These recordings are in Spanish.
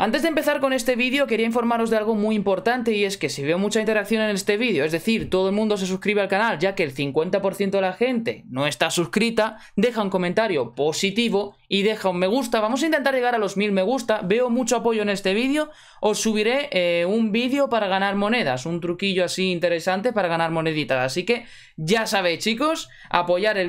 Antes de empezar con este vídeo quería informaros de algo muy importante y es que si veo mucha interacción en este vídeo, es decir, todo el mundo se suscribe al canal ya que el 50% de la gente no está suscrita, deja un comentario positivo y deja un me gusta. Vamos a intentar llegar a los mil me gusta. Veo mucho apoyo en este vídeo. Os subiré eh, un vídeo para ganar monedas, un truquillo así interesante para ganar moneditas. Así que ya sabéis chicos, apoyar el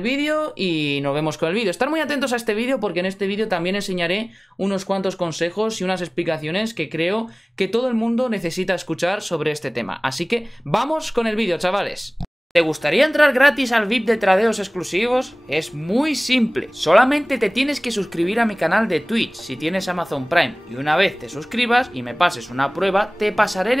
vídeo y nos vemos con el vídeo. Estar muy atentos a este vídeo porque en este vídeo también enseñaré unos cuantos consejos y unas explicaciones explicaciones que creo que todo el mundo necesita escuchar sobre este tema. Así que vamos con el vídeo, chavales. ¿Te gustaría entrar gratis al VIP de tradeos exclusivos? Es muy simple, solamente te tienes que suscribir a mi canal de Twitch si tienes Amazon Prime y una vez te suscribas y me pases una prueba, te pasaré el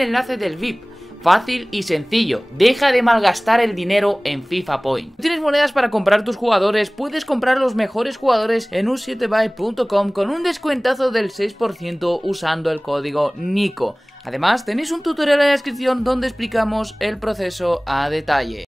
enlace del VIP Fácil y sencillo, deja de malgastar el dinero en FIFA Point. Si tienes monedas para comprar tus jugadores, puedes comprar los mejores jugadores en un7buy.com con un descuentazo del 6% usando el código NICO. Además, tenéis un tutorial en la descripción donde explicamos el proceso a detalle.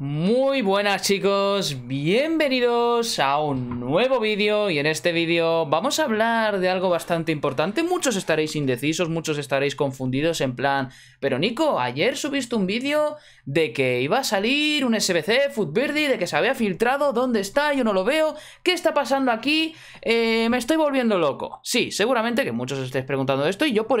Muy buenas chicos, bienvenidos a un nuevo vídeo y en este vídeo vamos a hablar de algo bastante importante. Muchos estaréis indecisos, muchos estaréis confundidos en plan, pero Nico, ayer subiste un vídeo de que iba a salir un SBC Footbirdie, de que se había filtrado, ¿dónde está? Yo no lo veo, ¿qué está pasando aquí? Eh, me estoy volviendo loco. Sí, seguramente que muchos estéis preguntando esto y yo por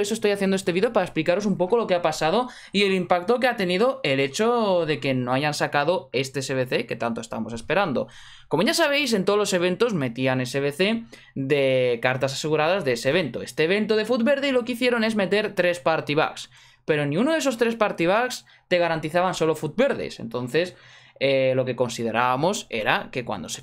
eso estoy haciendo este vídeo para explicaros un poco lo que ha pasado y el impacto que ha tenido el hecho de que no hayan sacado este SBC que tanto estamos esperando. Como ya sabéis, en todos los eventos metían SBC de cartas aseguradas de ese evento. Este evento de Foot Verde lo que hicieron es meter tres party bags. Pero ni uno de esos tres party bags te garantizaban solo Foot Verdes. Entonces, eh, lo que considerábamos era que cuando se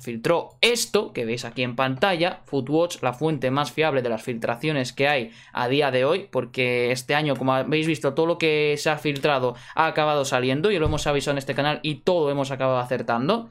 filtró esto, que veis aquí en pantalla, Footwatch, la fuente más fiable de las filtraciones que hay a día de hoy, porque este año, como habéis visto, todo lo que se ha filtrado ha acabado saliendo y lo hemos avisado en este canal y todo hemos acabado acertando.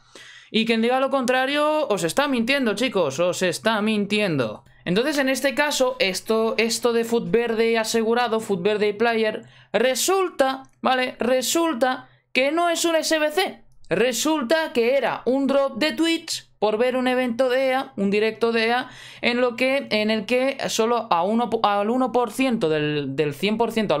Y quien diga lo contrario, os está mintiendo, chicos, os está mintiendo. Entonces, en este caso, esto, esto de Foot Verde asegurado, Foot Verde Player, resulta, ¿vale? Resulta que no es un SBC. Resulta que era un drop de Twitch por ver un evento de EA, un directo de EA, en, lo que, en el que solo a uno, al 1% del, del 100%, al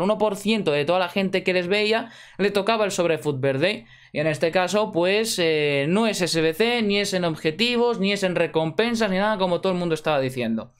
1% de toda la gente que les veía, le tocaba el sobre Food Verde. Y en este caso, pues eh, no es SBC, ni es en objetivos, ni es en recompensas, ni nada como todo el mundo estaba diciendo.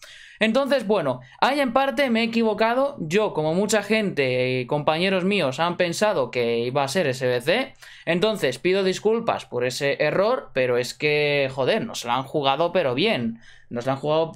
Entonces, bueno, ahí en parte me he equivocado. Yo, como mucha gente y compañeros míos han pensado que iba a ser SBC, entonces pido disculpas por ese error, pero es que, joder, nos la han jugado pero bien. Nos la han jugado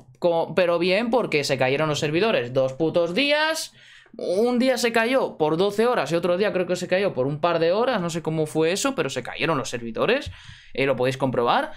pero bien porque se cayeron los servidores dos putos días. Un día se cayó por 12 horas y otro día creo que se cayó por un par de horas, no sé cómo fue eso, pero se cayeron los servidores, eh, lo podéis comprobar.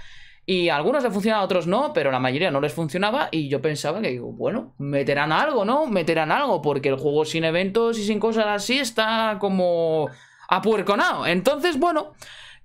Y algunos les funcionaba, a otros no, pero la mayoría no les funcionaba. Y yo pensaba que, bueno, meterán algo, ¿no? Meterán algo, porque el juego sin eventos y sin cosas así está como apuerconado. Entonces, bueno,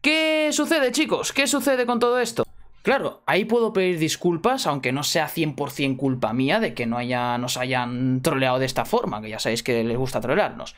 ¿qué sucede, chicos? ¿Qué sucede con todo esto? Claro, ahí puedo pedir disculpas, aunque no sea 100% culpa mía de que no haya, nos hayan troleado de esta forma, que ya sabéis que les gusta trolearnos.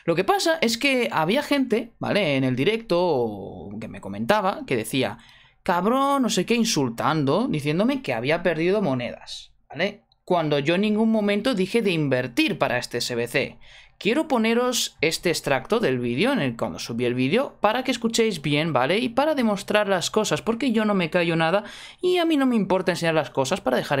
Lo que pasa es que había gente, ¿vale? En el directo que me comentaba, que decía, cabrón, no sé qué, insultando, diciéndome que había perdido monedas, ¿vale? Cuando yo en ningún momento dije de invertir para este SBC. Quiero poneros este extracto del vídeo en el cuando subí el vídeo para que escuchéis bien, ¿vale? Y para demostrar las cosas, porque yo no me callo nada y a mí no me importa enseñar las cosas para dejar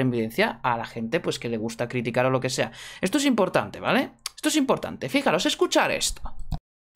en evidencia a la gente pues que le gusta criticar o lo que sea. Esto es importante, ¿vale? Esto es importante. Fijaros, escuchar esto.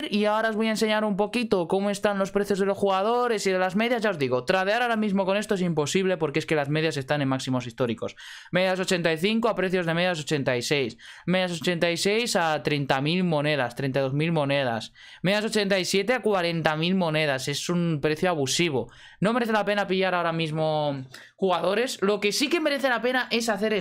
Y ahora os voy a enseñar un poquito cómo están los precios de los jugadores y de las medias. Ya os digo, tradear ahora mismo con esto es imposible porque es que las medias están en máximos históricos. Medias 85 a precios de medias 86. Medias 86 a 30.000 monedas, 32.000 monedas. Medias 87 a 40.000 monedas. Es un precio abusivo. No merece la pena pillar ahora mismo jugadores. Lo que sí que merece la pena es hacer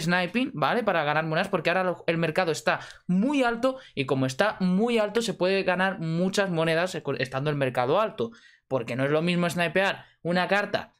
sniping, ¿vale? Para ganar monedas porque ahora el mercado está muy alto y como está muy alto se puede ganar muchas monedas estando el mercado alto. Porque no es lo mismo snipear una carta.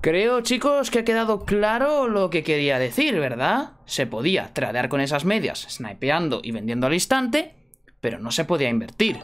Creo, chicos, que ha quedado claro lo que quería decir, ¿verdad? Se podía tradear con esas medias, snipeando y vendiendo al instante, pero no se podía invertir.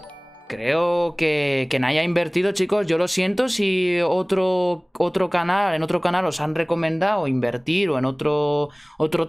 Creo que, que haya invertido, chicos, yo lo siento si otro, otro canal, en otro canal os han recomendado invertir o en otro, otro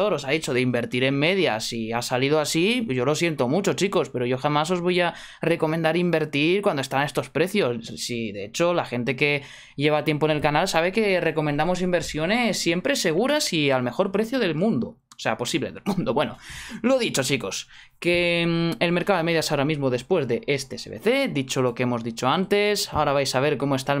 os ha dicho de invertir en medias y ha salido así, yo lo siento mucho, chicos, pero yo jamás os voy a recomendar invertir cuando están estos precios. Sí, de hecho, la gente que lleva tiempo en el canal sabe que recomendamos inversiones siempre seguras y al mejor precio del mundo o sea, posible del mundo. Bueno, lo dicho, chicos, que mm, el mercado de medias ahora mismo después de este SBC, dicho lo que hemos dicho antes, ahora vais a ver cómo está el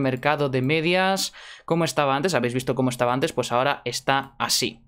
mercado de medias, cómo estaba antes, habéis visto cómo estaba antes, pues ahora está así,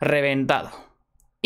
reventado.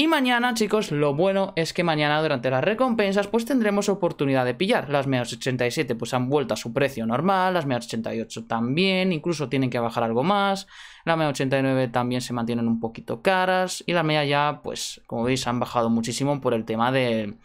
Y mañana, chicos, lo bueno es que mañana durante las recompensas pues tendremos oportunidad de pillar. Las MEAS 87 pues han vuelto a su precio normal, las MEAS 88 también, incluso tienen que bajar algo más. Las MEAS 89 también se mantienen un poquito caras y las MEAS ya pues como veis han bajado muchísimo por el tema del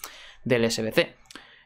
SBC.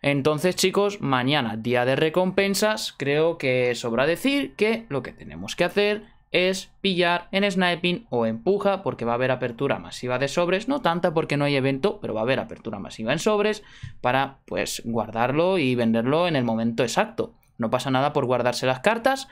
Entonces, chicos, mañana, día de recompensas, creo que sobra decir que lo que tenemos que hacer es pillar en sniping o empuja porque va a haber apertura masiva de sobres, no tanta porque no hay evento, pero va a haber apertura masiva en sobres para pues guardarlo y venderlo en el momento exacto. No pasa nada por guardarse las cartas,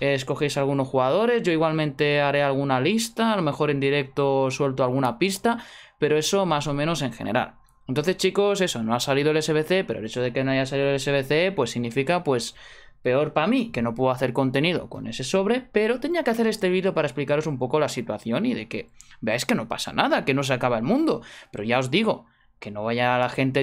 escogéis algunos jugadores, yo igualmente haré alguna lista, a lo mejor en directo suelto alguna pista, pero eso más o menos en general. Entonces chicos, eso, no ha salido el SBC, pero el hecho de que no haya salido el SBC pues significa pues Peor para mí, que no puedo hacer contenido con ese sobre, pero tenía que hacer este vídeo para explicaros un poco la situación y de que veáis que no pasa nada, que no se acaba el mundo. Pero ya os digo, que no vaya la gente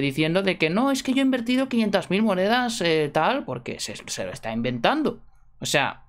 diciendo de que no, es que yo he invertido 500.000 monedas eh, tal, porque se, se lo está inventando. O sea,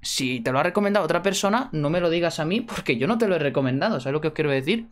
si te lo ha recomendado otra persona, no me lo digas a mí porque yo no te lo he recomendado, ¿sabes lo que os quiero decir?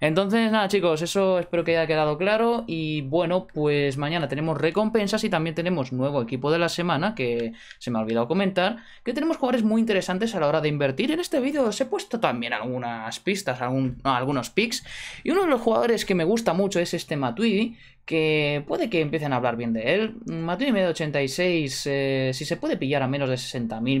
Entonces, nada, chicos, eso espero que haya quedado claro. Y bueno, pues mañana tenemos recompensas y también tenemos nuevo equipo de la semana, que se me ha olvidado comentar, que tenemos jugadores muy interesantes a la hora de invertir. En este vídeo os he puesto también algunas pistas, algunos picks. Y uno de los jugadores que me gusta mucho es este Matuidi, que puede que empiecen a hablar bien de él. Matuidi medio 86, eh, si se puede pillar a menos de 60.000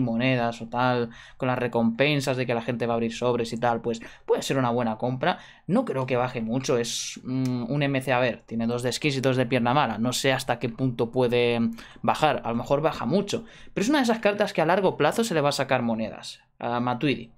monedas o tal, con las recompensas de que la gente va a abrir sobres y tal, pues puede ser una buena compra. No creo que baje mucho, es mm, un MC, a ver, tiene dos de skis y dos de pierna mala, no sé hasta qué punto puede bajar, a lo mejor baja mucho, pero es una de esas cartas que a largo plazo se le va a sacar monedas a Matuidi.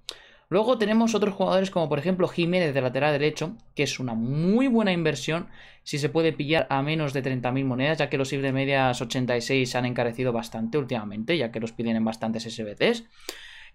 Luego tenemos otros jugadores como por ejemplo Jiménez de lateral derecho, que es una muy buena inversión si se puede pillar a menos de 30.000 monedas, ya que los de medias 86 se han encarecido bastante últimamente, ya que los piden en bastantes SBCs.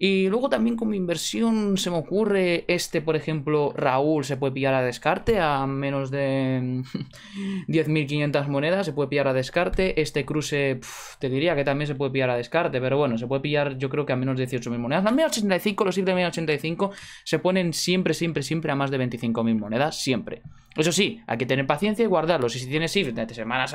Y luego también como inversión se me ocurre este, por ejemplo, Raúl se puede pillar a descarte a menos de 10.500 monedas, se puede pillar a descarte. Este cruce te diría que también se puede pillar a descarte, pero bueno, se puede pillar yo creo que a menos de 18.000 monedas. Las 85, los de 85 se ponen siempre, siempre, siempre a más de 25.000 monedas, siempre. Eso sí, hay que tener paciencia y guardarlos. Y si tienes IF de semanas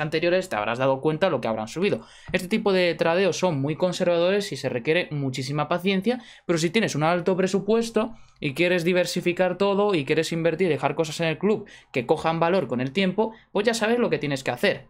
anteriores, te habrás dado cuenta lo que habrán subido. Este tipo de tradeos son muy conservadores y se requiere muchísima paciencia. Pero si tienes un alto presupuesto y quieres diversificar todo y quieres invertir y dejar cosas en el club que cojan valor con el tiempo, pues ya sabes lo que tienes que hacer.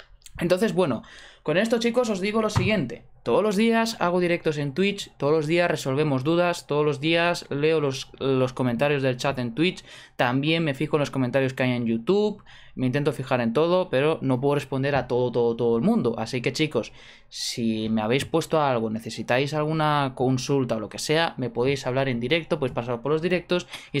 Entonces, bueno, con esto chicos os digo lo siguiente. Todos los días hago directos en Twitch, todos los días resolvemos dudas, todos los días leo los, los, comentarios del chat en Twitch, también me fijo en los comentarios que hay en YouTube, me intento fijar en todo, pero no puedo responder a todo, todo, todo el mundo. Así que chicos, si me habéis puesto algo, necesitáis alguna consulta o lo que sea, me podéis hablar en directo, pues pasar por los directos y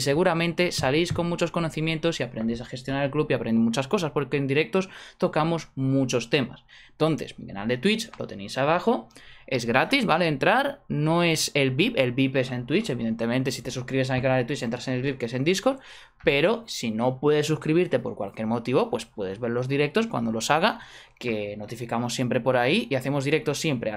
seguramente salís con muchos conocimientos y aprendéis a gestionar el club y aprendéis muchas cosas, porque en directos tocamos muchos temas. Entonces, mi canal de Twitch lo tenéis abajo. Es gratis, ¿vale? Entrar. No es el VIP. El VIP es en Twitch. Evidentemente, si te suscribes a mi canal de Twitch, entras en el VIP, que es en Discord. Pero si no puedes suscribirte por cualquier motivo, pues puedes ver los directos cuando los haga. Que notificamos siempre por ahí. Y hacemos directos siempre a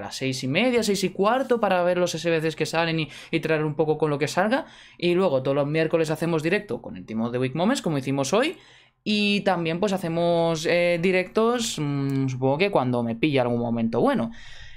las seis y media, seis y cuarto, para ver los SBCs que salen y, traer un poco con lo que salga. Y luego todos los miércoles hacemos directo con el Timo de Week Moments, como hicimos hoy. Y también pues hacemos eh, directos, mm, supongo que cuando me pilla algún momento bueno.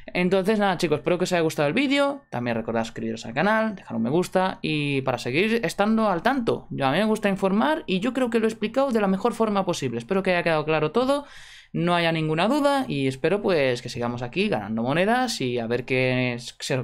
Entonces nada chicos, espero que os haya gustado el vídeo. También recordad suscribiros al canal, dejar un me gusta y para seguir estando al tanto. Yo, a mí me gusta informar y yo creo que lo he explicado de la mejor forma posible. Espero que haya quedado claro todo, no haya ninguna duda y espero pues que sigamos aquí ganando monedas y a ver qué,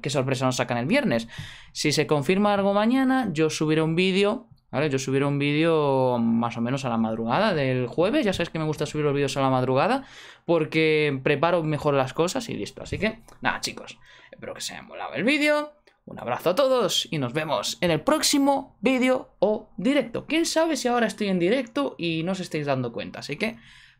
qué sorpresa nos sacan el viernes. Si se confirma algo mañana, yo subiré un vídeo ¿Vale? Yo subiré un vídeo más o menos a la madrugada del jueves. Ya sabéis que me gusta subir los vídeos a la madrugada porque preparo mejor las cosas y listo. Así que, nada, chicos. Espero que se haya molado el vídeo. Un abrazo a todos y nos vemos en el próximo vídeo o directo. Quién sabe si ahora estoy en directo y no os estáis dando cuenta. Así que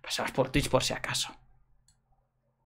pasaos por Twitch por si acaso.